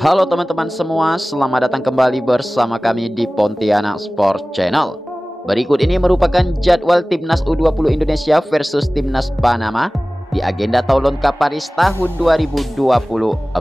Halo teman-teman semua, selamat datang kembali bersama kami di Pontianak Sport Channel. Berikut ini merupakan jadwal Timnas U20 Indonesia versus Timnas Panama di agenda Taulonka Paris tahun 2024.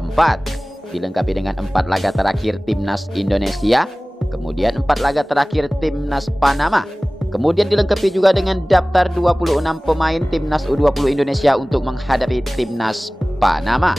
Dilengkapi dengan empat laga terakhir Timnas Indonesia, kemudian empat laga terakhir Timnas Panama, Kemudian dilengkapi juga dengan daftar 26 pemain Timnas U20 Indonesia untuk menghadapi Timnas Panama.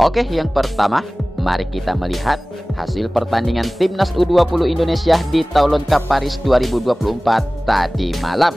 Oke, yang pertama, mari kita melihat hasil pertandingan Timnas U20 Indonesia di Taulon Cup Paris 2024 tadi malam.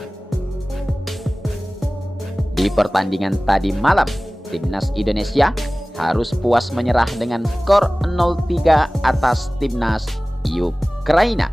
Di pertandingan tadi malam, Timnas Indonesia harus puas menyerah dengan skor 0-3 atas Timnas Ukraina.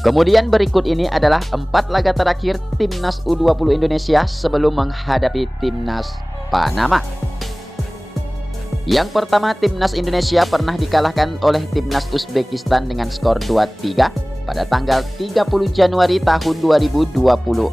Kemudian berikut ini adalah empat laga terakhir Timnas U20 Indonesia sebelum menghadapi Timnas Panama. Yang pertama, Timnas Indonesia pernah dikalahkan oleh Timnas Uzbekistan dengan skor 2-3 pada tanggal 30 Januari tahun 2024.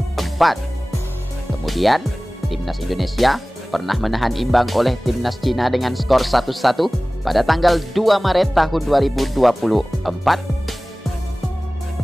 Kemudian, Timnas Indonesia pernah menahan imbang oleh Timnas Cina dengan skor 1-1 pada tanggal 2 Maret tahun 2024.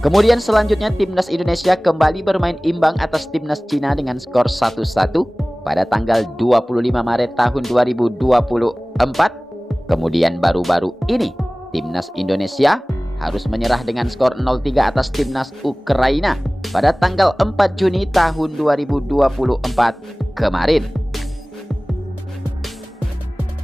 Kemudian selanjutnya Timnas Indonesia kembali bermain imbang atas Timnas Cina dengan skor 1-1 pada tanggal 25 Maret tahun 2024. Kemudian baru-baru ini Timnas Indonesia harus menyerah dengan skor 0-3 atas Timnas Ukraina pada tanggal 4 Juni tahun 2024 kemarin.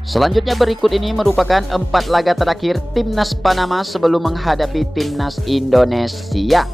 Selanjutnya berikut ini merupakan empat laga terakhir Timnas Panama sebelum menghadapi Timnas Indonesia.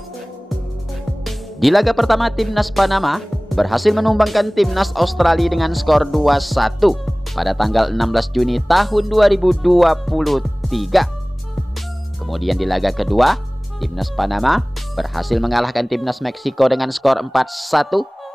Di laga pertama Timnas Panama berhasil menumbangkan timnas Australia dengan skor 2-1 pada tanggal 16 Juni tahun 2023. Kemudian di laga kedua, timnas Panama berhasil mengalahkan timnas Meksiko dengan skor 4-1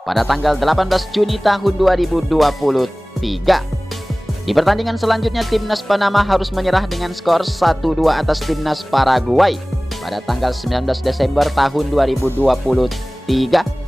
pada tanggal 18 Juni tahun 2023. Di pertandingan selanjutnya timnas Panama harus menyerah dengan skor 1-2 atas timnas Paraguay pada tanggal 19 Desember tahun 2023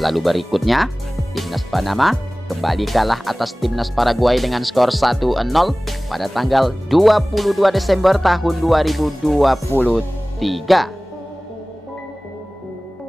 Lalu berikutnya, timnas Panama kembali kalah atas timnas Paraguay dengan skor 1-0 pada tanggal 22 Desember tahun 2023.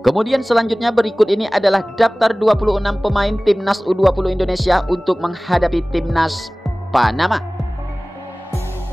Kemudian selanjutnya berikut ini adalah daftar 26 pemain timnas U20 Indonesia untuk menghadapi timnas Panama.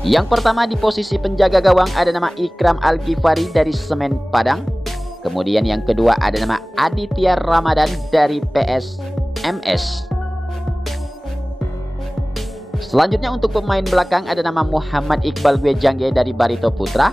Yang pertama di posisi penjaga gawang ada nama Ikram Al-Ghifari dari Semen Padang. Kemudian yang kedua ada nama Aditya Ramadan dari PSMS. Selanjutnya untuk pemain belakang ada nama Muhammad Iqbal Gwejangge dari Barito Putra,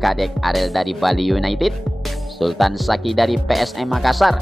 Kadek Arel dari Bali United, Sultan Saki dari PSM Makassar,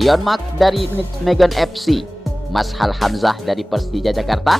Dion Mak dari Megan FC, Mas Hal Hamzah dari Persija Jakarta,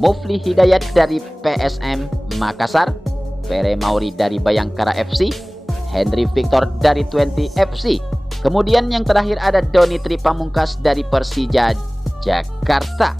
Mufli Hidayat dari PSM Makassar, Pere Mauri dari Bayangkara FC, Henry Victor dari 20 FC. Kemudian yang terakhir ada Doni Tripamungkas dari Persija Jakarta.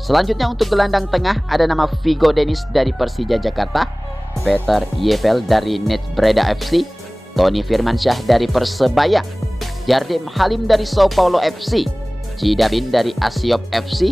Selanjutnya untuk gelandang tengah ada nama Vigo Denis dari Persija Jakarta, Peter Yevel dari Net Breda FC, Tony Firmansyah dari Persebaya, Jardim Halim dari Sao Paulo FC, Jidabin dari Asiop FC,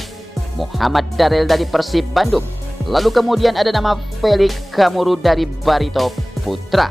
Muhammad Darel dari Persib Bandung. Lalu kemudian ada nama Felix Kamuru dari Barito Putra.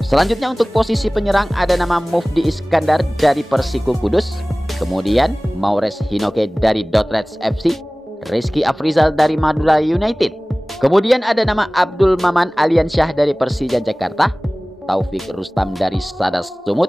Selanjutnya untuk posisi penyerang ada nama Mufdi Iskandar dari Persiku Kudus, kemudian Maures Hinoke dari Dotrets FC, Rizky Afrizal dari Madura United, kemudian ada nama Abdul Maman Aliansyah dari Persija Jakarta, Taufik Rustam dari Sadas Sumut,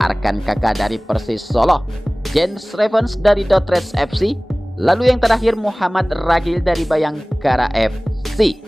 Arkan Kakak dari Persis Solo, James Ravens dari Dotrets FC, lalu yang terakhir Muhammad Ragil dari Bayangkara FC.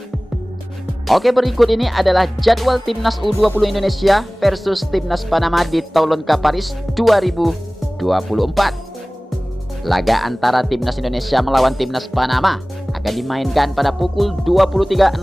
Oke berikut ini adalah jadwal Timnas U20 Indonesia versus Timnas Panama di Toulon Paris 2024. Laga antara Timnas Indonesia melawan Timnas Panama akan dimainkan pada pukul 23.00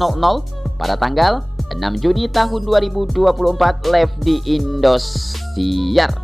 pada tanggal 6 Juni tahun 2024 live di Indosiar.